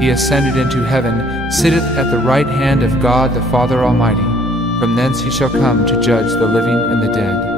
He ascended into heaven, sitteth at the right hand of God the Father Almighty. From thence he shall come to judge the living and the dead.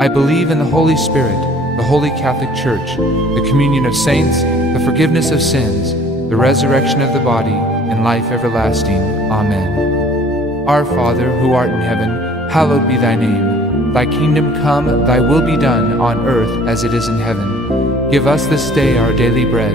I believe in the Holy Spirit, the holy Catholic Church, the communion of saints, the forgiveness of sins, the resurrection of the body, and life everlasting. Amen. Our Father, who art in heaven, hallowed be thy name. Thy kingdom come, thy will be done, on earth as it is in heaven. Give us this day our daily bread,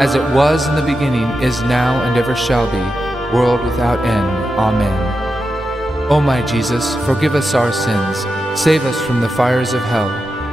as it was in the beginning, is now, and ever shall be, world without end. Amen. O my Jesus, forgive us our sins, save us from the fires of hell,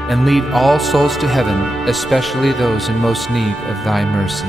and lead all souls to heaven, especially those in most need of thy mercy.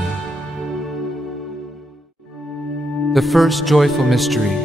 The first joyful mystery,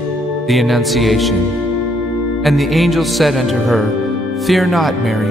the Annunciation. And the angel said unto her, Fear not, Mary,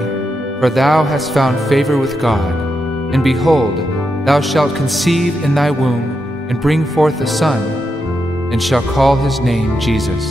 for thou hast found favor with God. And behold, thou shalt conceive in thy womb, and bring forth a son, and shall call his name Jesus.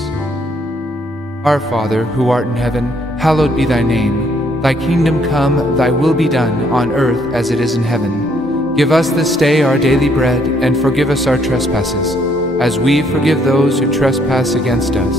Our Father, who art in heaven, hallowed be thy name. Thy kingdom come, thy will be done, on earth as it is in heaven. Give us this day our daily bread, and forgive us our trespasses, as we forgive those who trespass against us.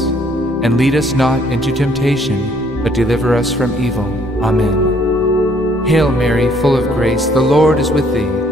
And lead us not into temptation, but deliver us from evil. Amen. Hail Mary, full of grace, the Lord is with thee.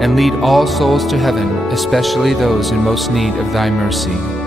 and lead all souls to heaven, especially those in most need of thy mercy.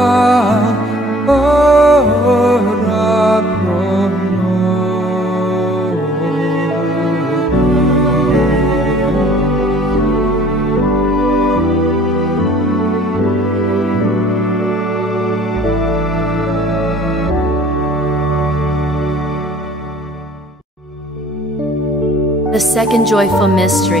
Second joyful mystery,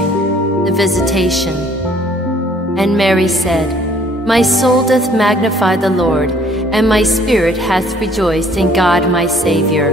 the visitation. And Mary said, My soul doth magnify the Lord, and my spirit hath rejoiced in God my Saviour.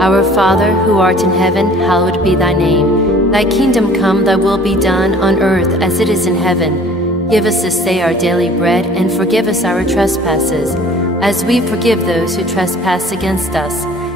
Our Father, who art in heaven, hallowed be thy name. Thy kingdom come, thy will be done on earth as it is in heaven. Give us this day our daily bread, and forgive us our trespasses, as we forgive those who trespass against us.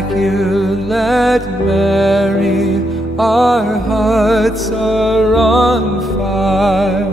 Immaculate Mary, our hearts are on fire.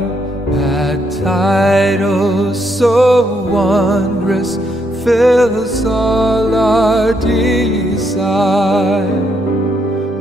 That title so wondrous fills all our desire.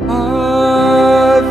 Ave,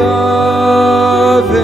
Ave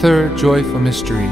third joyful mystery,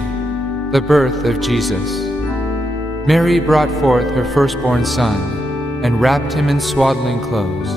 the birth of Jesus. Mary brought forth her firstborn son, and wrapped him in swaddling clothes,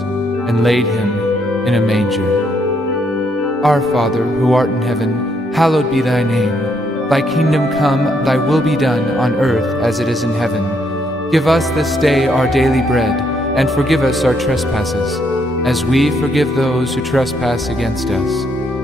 and laid him in a manger. Our Father, who art in heaven, hallowed be thy name. Thy kingdom come, thy will be done, on earth as it is in heaven. Give us this day our daily bread, and forgive us our trespasses, as we forgive those who trespass against us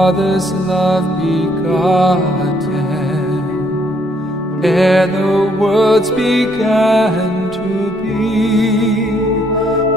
Father's love begotten, ere the worlds began to be.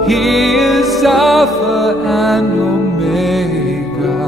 He is Alpha and Omega,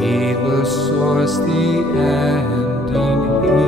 He the source, the ending, He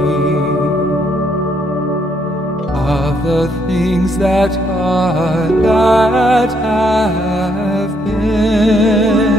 of the things that are that have been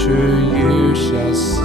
future you shall see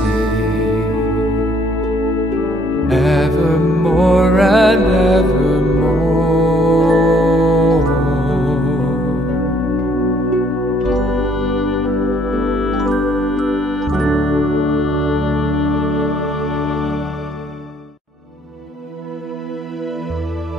evermore and evermore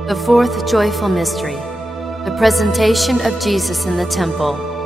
The fourth joyful mystery, the presentation of Jesus in the temple.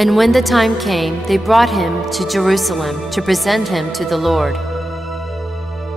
And when the time came, they brought him to Jerusalem to present him to the Lord.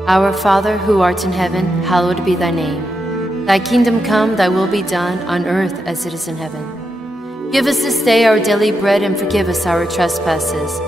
Our Father who art in heaven, hallowed be thy name. Thy kingdom come, thy will be done on earth as it is in heaven. Give us this day our daily bread and forgive us our trespasses,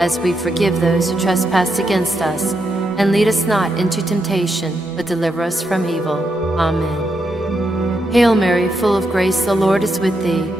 as we forgive those who trespass against us. And lead us not into temptation, but deliver us from evil. Amen. Hail Mary, full of grace, the Lord is with thee.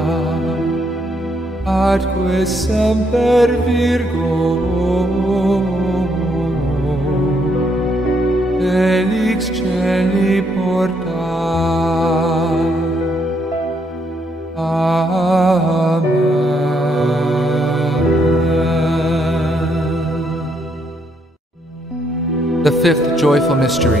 Joyful mystery,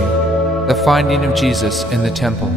the finding of Jesus in the temple.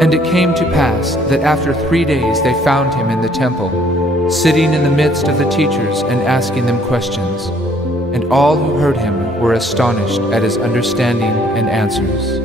And it came to pass that after three days they found him in the temple, sitting in the midst of the teachers and asking them questions. And all who heard him were astonished at his understanding and answers.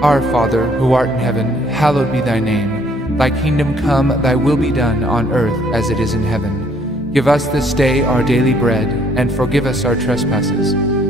Our Father, who art in heaven, hallowed be thy name. Thy kingdom come, thy will be done on earth as it is in heaven. Give us this day our daily bread, and forgive us our trespasses,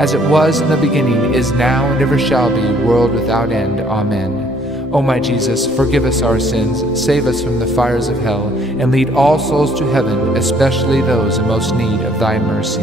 as it was in the beginning, is now, and ever shall be, world without end. Amen. O my Jesus, forgive us our sins, save us from the fires of hell, and lead all souls to heaven, especially those in most need of thy mercy.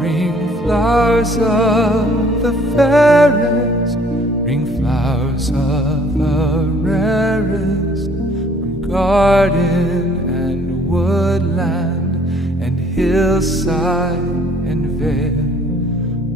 Bring flowers of the fairest, bring flowers of the rarest, from garden and woodland and hillside and vale.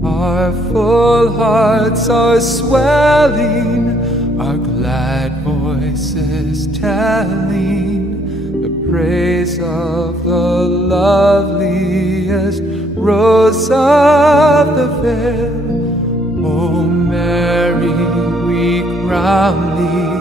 Our full hearts are swelling, our glad voices telling the praise of the loveliest rose of the vale. O Mary, we crown thee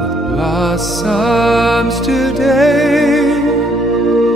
with blossoms today,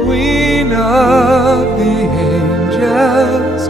Queen of the angels,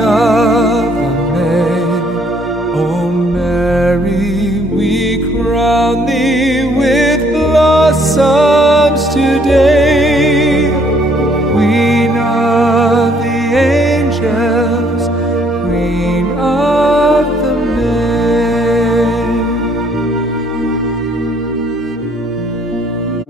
of May. O Mary, we crown thee with blossoms today, Queen of the angels, Queen of the.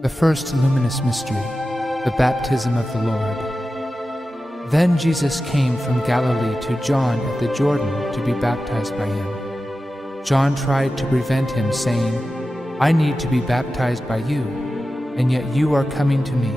The first luminous mystery, the baptism of the Lord. Then Jesus came from Galilee to John at the Jordan to be baptized by him. John tried to prevent him, saying, I need to be baptized by you, and yet you are coming to me.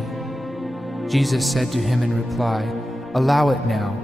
Jesus said to him in reply, Allow it now,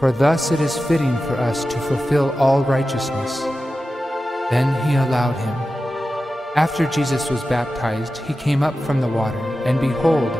for thus it is fitting for us to fulfill all righteousness. Then he allowed him. After Jesus was baptized, he came up from the water, and behold,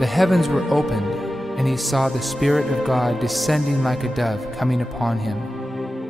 the heavens were opened, and he saw the Spirit of God descending like a dove coming upon him.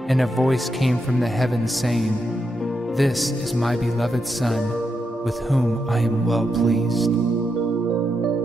And a voice came from the heavens saying, This is my beloved Son, with whom I am well pleased.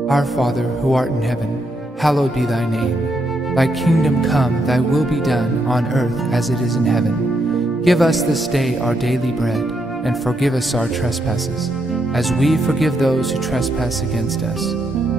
Our Father, who art in heaven, hallowed be thy name. Thy kingdom come, thy will be done, on earth as it is in heaven. Give us this day our daily bread, and forgive us our trespasses, as we forgive those who trespass against us.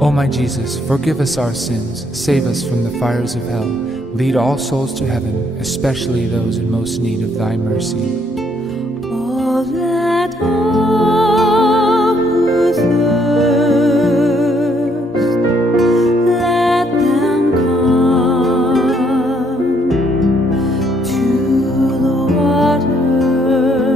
O my Jesus, forgive us our sins, save us from the fires of hell, lead all souls to heaven, especially those in most need of thy mercy.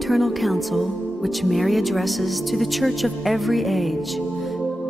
Great maternal counsel which Mary addresses to the church of every age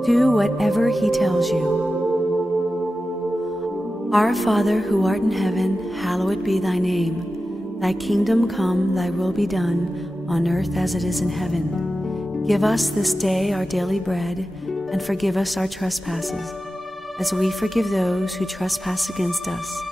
do whatever he tells you. Our Father who art in heaven, hallowed be thy name. Thy kingdom come, thy will be done, on earth as it is in heaven. Give us this day our daily bread, and forgive us our trespasses as we forgive those who trespass against us.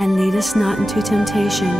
And lead us not into temptation,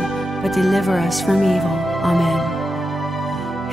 but deliver us from evil. Amen.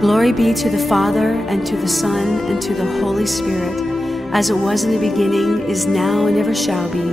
Glory be to the Father, and to the Son, and to the Holy Spirit, as it was in the beginning, is now, and ever shall be,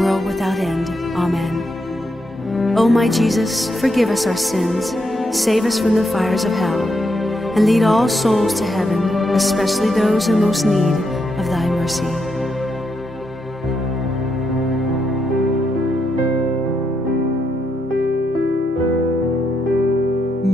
world without end. Amen. O my Jesus, forgive us our sins, save us from the fires of hell, and lead all souls to heaven, especially those in most need of thy mercy.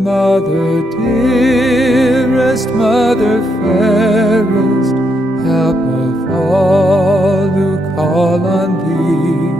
Mother dearest, Mother fairest, help of all who call on thee.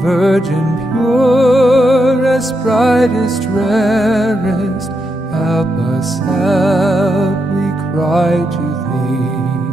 Virgin purest, brightest, rarest, help us, help, we cry to thee.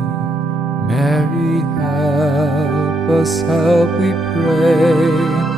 Mary, help us, help, we pray.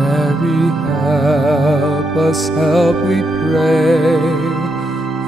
Mary, help us, help, we pray.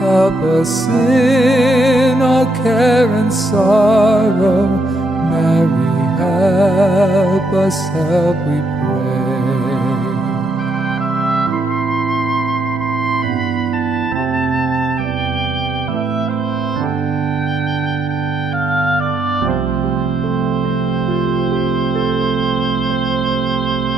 Help us in our care and sorrow. Mary, help us, help, we pray.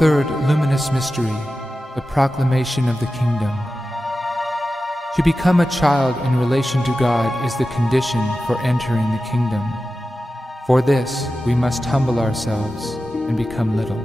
Third luminous mystery, the proclamation of the kingdom. To become a child in relation to God is the condition for entering the kingdom. For this, we must humble ourselves and become little.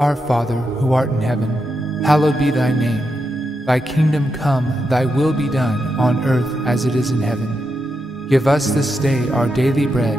Our Father, who art in heaven, hallowed be thy name. Thy kingdom come, thy will be done, on earth as it is in heaven. Give us this day our daily bread,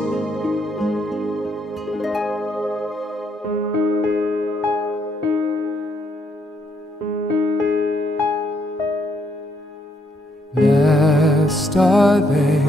Are they,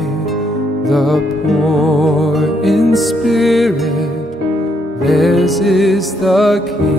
the poor in spirit, Theirs is the kingdom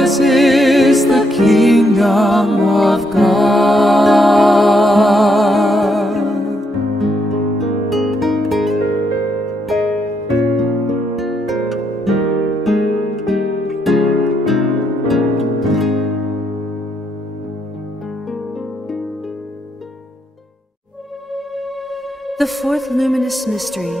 mystery,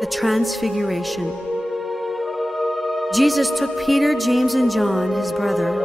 the Transfiguration. Jesus took Peter, James, and John, his brother,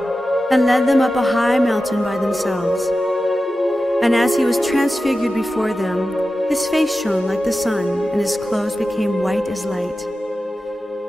and led them up a high mountain by themselves. And as he was transfigured before them, his face shone like the sun, and his clothes became white as light.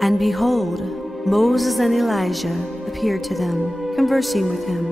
And behold, Moses and Elijah appeared to them, conversing with him.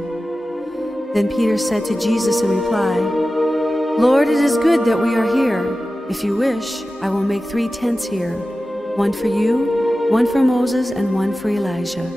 Then Peter said to Jesus in reply, Lord, it is good that we are here. If you wish, I will make three tents here one for you, one for Moses, and one for Elijah.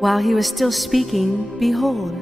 While he was still speaking, behold,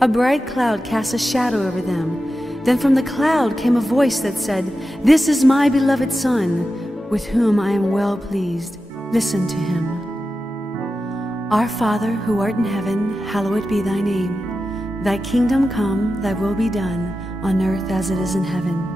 a bright cloud cast a shadow over them. Then from the cloud came a voice that said, This is my beloved Son, with whom I am well pleased. Listen to him. Our Father, who art in heaven, hallowed be thy name. Thy kingdom come, thy will be done, on earth as it is in heaven.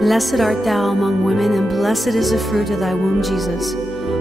Blessed art thou among women, and blessed is the fruit of thy womb, Jesus.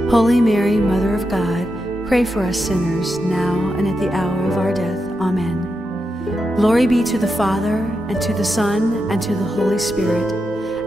Holy Mary, Mother of God, pray for us sinners, now and at the hour of our death. Amen. Glory be to the Father, and to the Son, and to the Holy Spirit,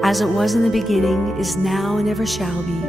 as it was in the beginning, is now, and ever shall be,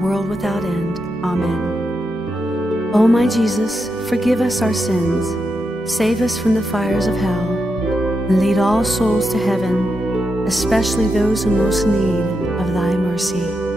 world without end. Amen. O my Jesus, forgive us our sins, save us from the fires of hell, and lead all souls to heaven, especially those in most need of thy mercy.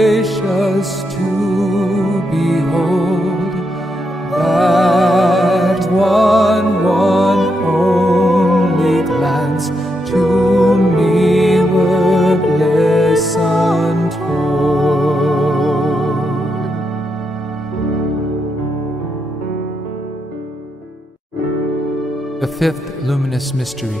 Mystery,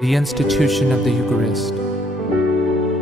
the institution of the Eucharist.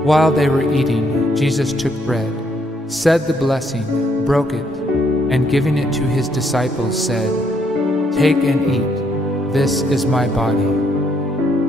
While they were eating, Jesus took bread, said the blessing, broke it, and giving it to his disciples, said, Take and eat, this is my body.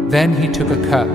Then he took a cup,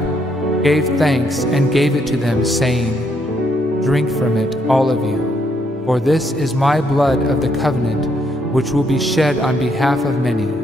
gave thanks, and gave it to them, saying, Drink from it, all of you, for this is my blood of the covenant, which will be shed on behalf of many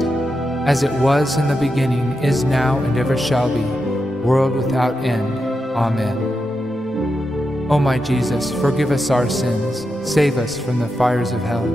as it was in the beginning, is now, and ever shall be, world without end. Amen. O my Jesus, forgive us our sins, save us from the fires of hell.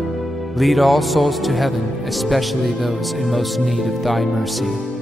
Lead all souls to heaven, especially those in most need of thy mercy.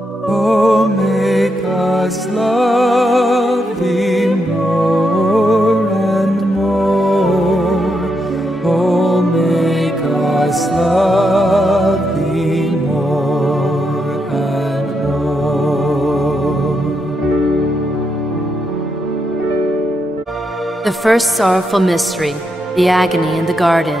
First sorrowful mystery, the agony in the garden.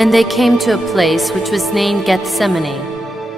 And they came to a place which was named Gethsemane.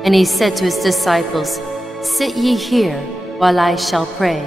And he said to his disciples, Sit ye here, while I shall pray.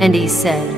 And he said,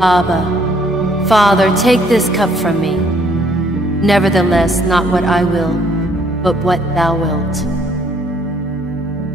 Abba, Father, take this cup from me. Nevertheless, not what I will, but what thou wilt.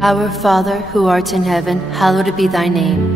Our Father, who art in heaven, hallowed be thy name.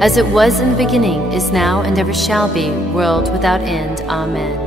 as it was in the beginning, is now, and ever shall be, world without end. Amen.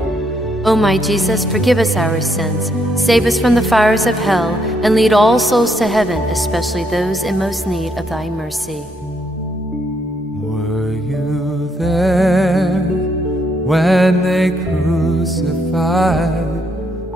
O my Jesus, forgive us our sins, save us from the fires of hell, and lead all souls to heaven, especially those in most need of thy mercy. Were you there when they crucified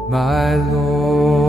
my Lord?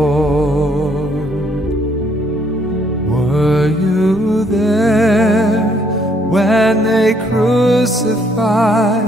Were you there when they crucified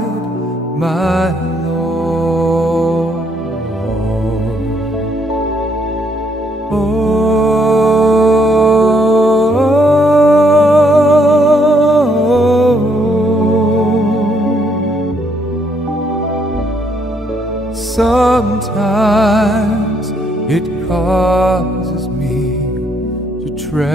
my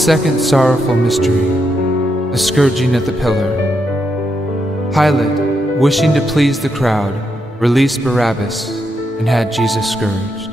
second sorrowful mystery, the scourging at the pillar. Pilate, wishing to please the crowd, released Barabbas and had Jesus scourged.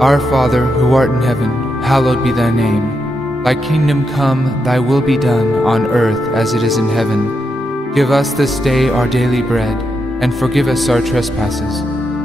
Our Father, who art in heaven, hallowed be thy name. Thy kingdom come, thy will be done, on earth as it is in heaven. Give us this day our daily bread, and forgive us our trespasses,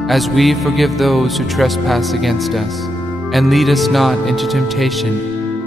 as we forgive those who trespass against us. And lead us not into temptation,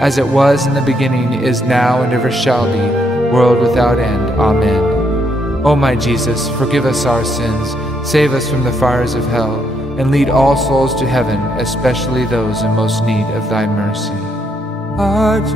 as it was in the beginning, is now, and ever shall be, world without end. Amen. O my Jesus, forgive us our sins, save us from the fires of hell, and lead all souls to heaven, especially those in most need of thy mercy. Parce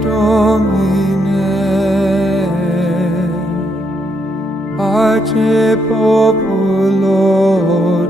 Domine, parce populo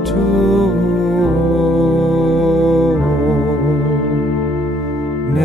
tuo,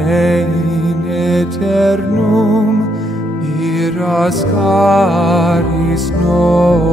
in caris nobis.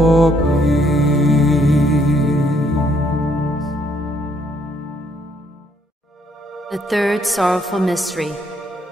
The third sorrowful mystery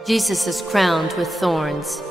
Jesus is crowned with thorns.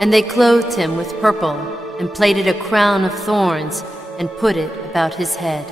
And they clothed him with purple, and plaited a crown of thorns, and put it about his head.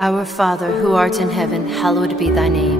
Our Father, who art in heaven, hallowed be thy name.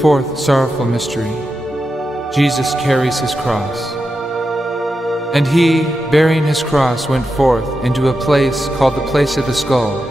Fourth sorrowful mystery Jesus carries his cross. And he, bearing his cross, went forth into a place called the place of the skull,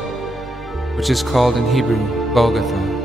which is called in Hebrew Golgotha.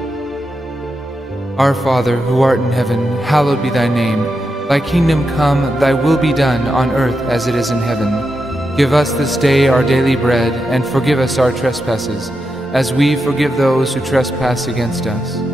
Our Father, who art in heaven, hallowed be thy name. Thy kingdom come, thy will be done on earth as it is in heaven. Give us this day our daily bread, and forgive us our trespasses, as we forgive those who trespass against us.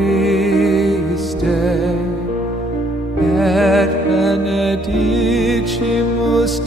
Et benedicimus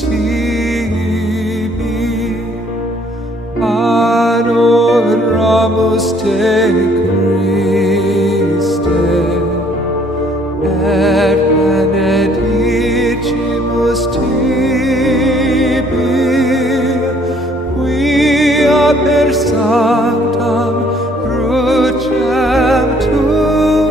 tibi Adoramus te Christe et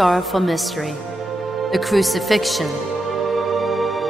sorrowful mystery, the crucifixion.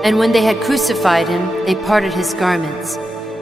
And when they had crucified him, they parted his garments,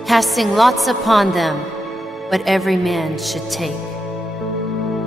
casting lots upon them, what every man should take.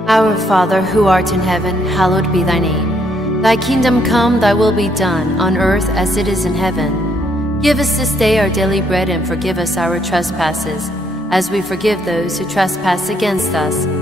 Our Father, who art in heaven, hallowed be thy name. Thy kingdom come, thy will be done, on earth as it is in heaven. Give us this day our daily bread, and forgive us our trespasses, as we forgive those who trespass against us.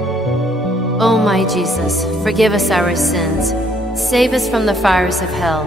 O my Jesus, forgive us our sins, save us from the fires of hell,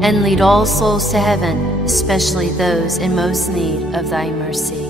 and lead all souls to heaven, especially those in most need of thy mercy.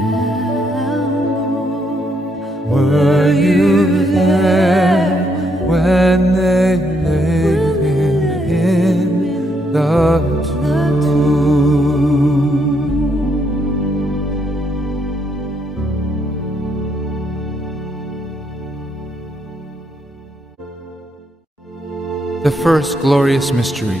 First glorious mystery,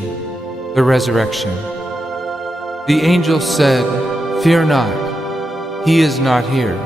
the resurrection. The angel said, Fear not, he is not here,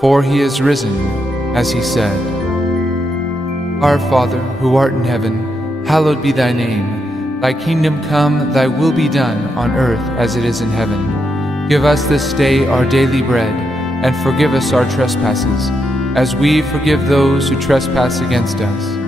for he is risen, as he said. Our Father, who art in heaven, hallowed be thy name. Thy kingdom come, thy will be done, on earth as it is in heaven. Give us this day our daily bread, and forgive us our trespasses, as we forgive those who trespass against us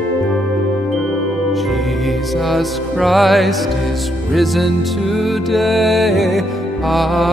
Jesus Christ is risen today. Alleluia.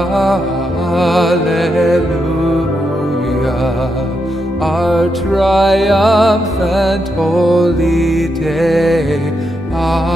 Our triumphant holy day. Alleluia.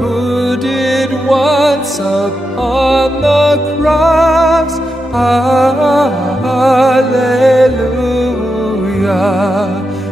Who did once upon the cross. Alleluia.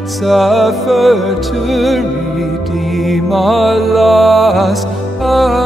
Suffer to redeem our loss. Alleluia.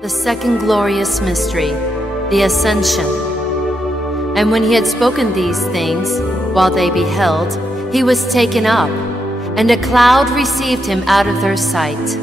The second glorious mystery, the Ascension. And when he had spoken these things, while they beheld, he was taken up, and a cloud received him out of their sight.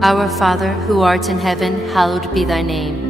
Our Father, who art in heaven, hallowed be thy name.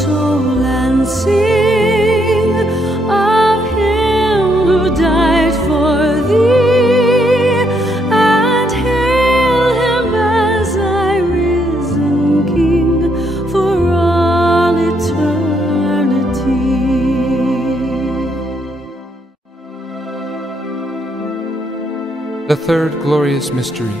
Glorious mystery,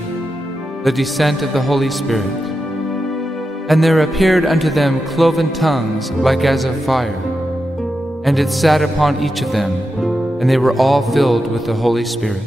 the descent of the Holy Spirit. And there appeared unto them cloven tongues like as of fire, and it sat upon each of them, and they were all filled with the Holy Spirit.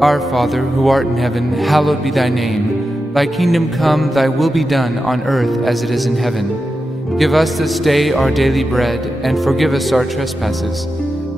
Our Father, who art in heaven, hallowed be thy name. Thy kingdom come, thy will be done on earth as it is in heaven. Give us this day our daily bread, and forgive us our trespasses,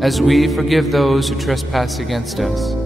as we forgive those who trespass against us.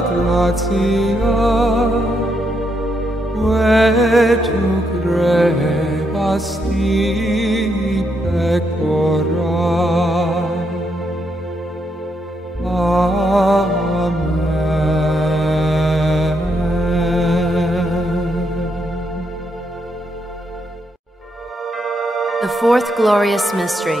Fourth glorious mystery,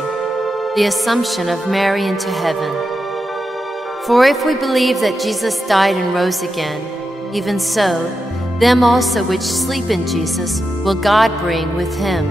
the Assumption of Mary into heaven. For if we believe that Jesus died and rose again, even so, them also which sleep in Jesus will God bring with him.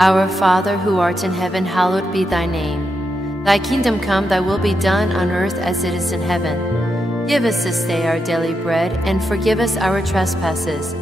Our Father who art in heaven, hallowed be thy name. Thy kingdom come, thy will be done on earth as it is in heaven. Give us this day our daily bread, and forgive us our trespasses,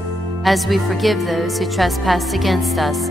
as we forgive those who trespass against us.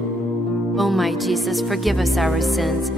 O my Jesus, forgive us our sins,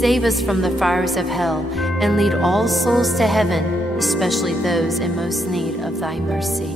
save us from the fires of hell, and lead all souls to heaven, especially those in most need of thy mercy.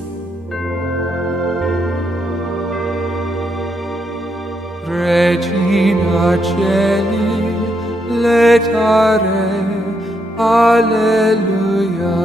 Regina Caeli, letare, Alleluia.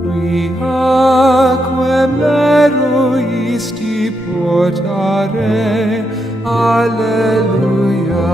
Quiaque meruisti portare, Alleluia.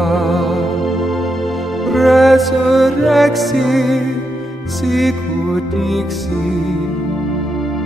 Resurrexi, sicut dixi,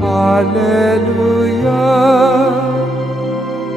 Alleluia.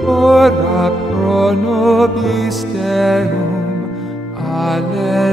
Ora pro nobis Deum. Alleluia.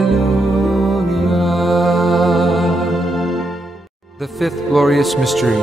The fifth glorious mystery,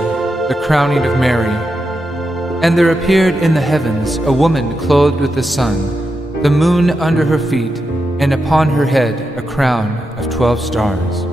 the crowning of Mary. And there appeared in the heavens a woman clothed with the sun, the moon under her feet, and upon her head a crown of twelve stars.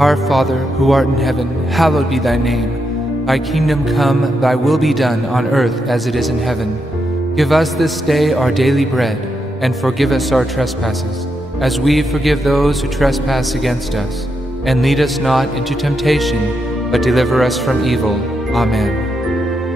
Our Father, who art in heaven, hallowed be thy name. Thy kingdom come, thy will be done on earth as it is in heaven. Give us this day our daily bread, and forgive us our trespasses, as we forgive those who trespass against us. And lead us not into temptation, but deliver us from evil. Amen.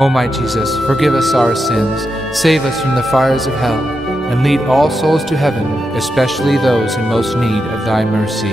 O my Jesus, forgive us our sins, save us from the fires of hell, and lead all souls to heaven, especially those in most need of thy mercy.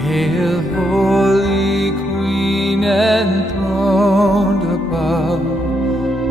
Hail, Holy Queen, and enthroned above,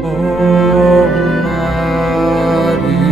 O Maria.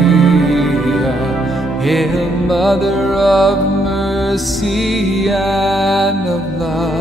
Hail, Mother of mercy and of love,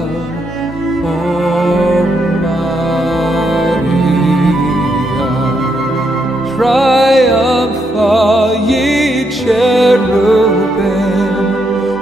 cherubim,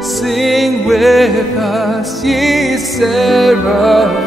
sing with us, ye seraphim.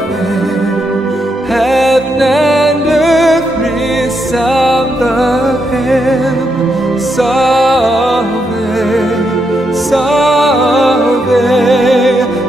Heaven and earth resound the hymn. Salve, salve,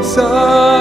salve,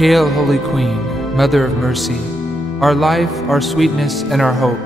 Hail, Holy Queen, Mother of Mercy, our life, our sweetness, and our hope.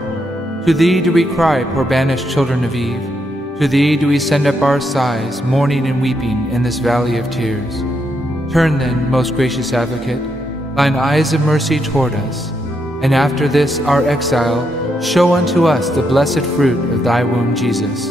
To thee do we cry, poor banished children of Eve. To thee do we send up our sighs, mourning and weeping in this valley of tears. Turn then, most gracious advocate, thine eyes of mercy toward us, and after this our exile, show unto us the blessed fruit of thy womb, Jesus.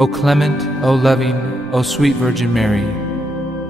O clement, O loving, O sweet Virgin Mary,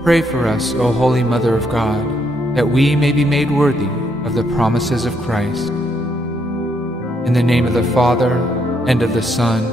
pray for us, O Holy Mother of God, that we may be made worthy of the promises of Christ. In the name of the Father, and of the Son,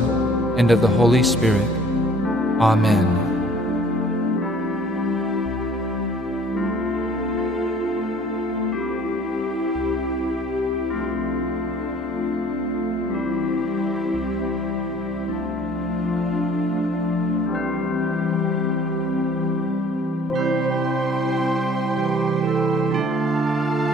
and of the Holy Spirit. Amen.